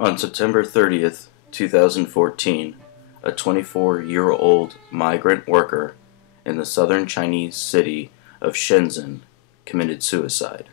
On September 30th, 2014, a 24 year old migrant worker in the southern Chinese city of Shenzhen committed suicide.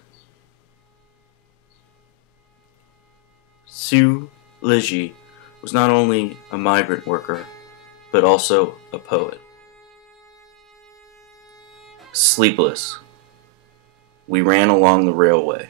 Xu Lizhi was not only a migrant worker, but also a poet. Sleepless, we ran along the railway,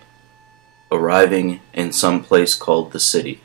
arriving in some place called the city,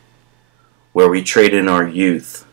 where we trade in our youth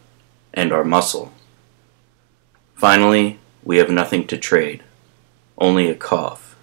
and our muscle. Finally, we have nothing to trade, only a cough,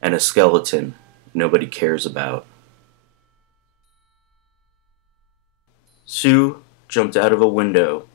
and a skeleton nobody cares about. Xu jumped out of a window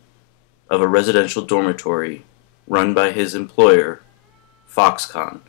of a residential dormitory run by his employer, Foxconn.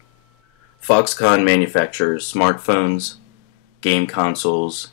Foxconn manufactures smartphones, game consoles,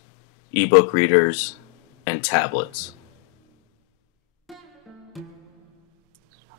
ebook readers, and tablets.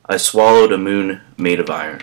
I swallowed a moon made of iron.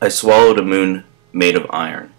I swallowed a moon made of iron.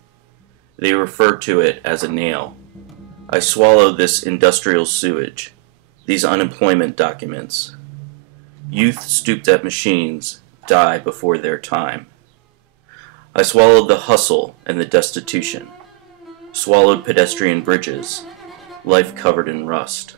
They refer to it as a nail. I swallowed this industrial sewage, these unemployment documents. Youth stooped at machines die before their time. I swallowed the hustle and the destitution, swallowed pedestrian bridges, life covered in rust.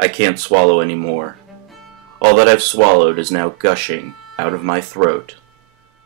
I can't swallow any more. All that I've swallowed is now gushing out of my throat,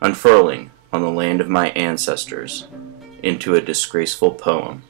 unfurling on the land of my ancestors into a disgraceful poem.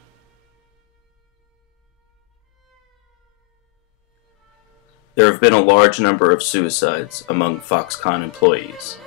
There have been a large number of suicides among Foxconn employees.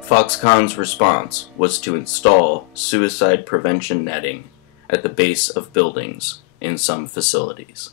Foxconn's response was to install suicide prevention netting at the base of buildings in some facilities.